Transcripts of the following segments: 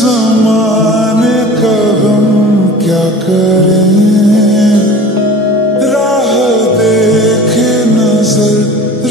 जमाने का गम क्या करें? राह देखे नज़र,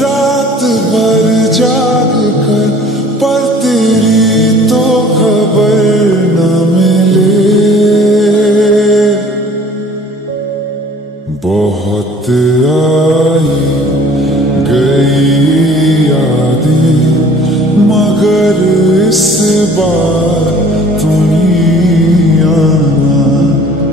रात भर जाग कर, पर तेरी तो खबर न मिले। बहुत आई गई यादें, मगर इस बार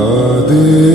Adi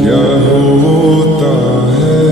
क्या होता है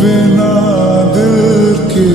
बिना दिल के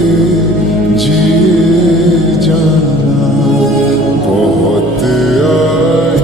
जिए जाना? बहुत आई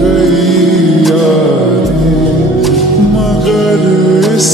गई यादें मगर इस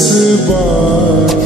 बात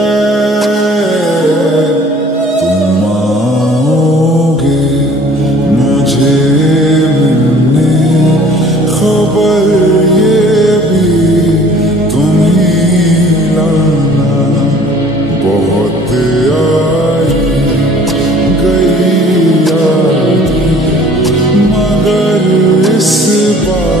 world.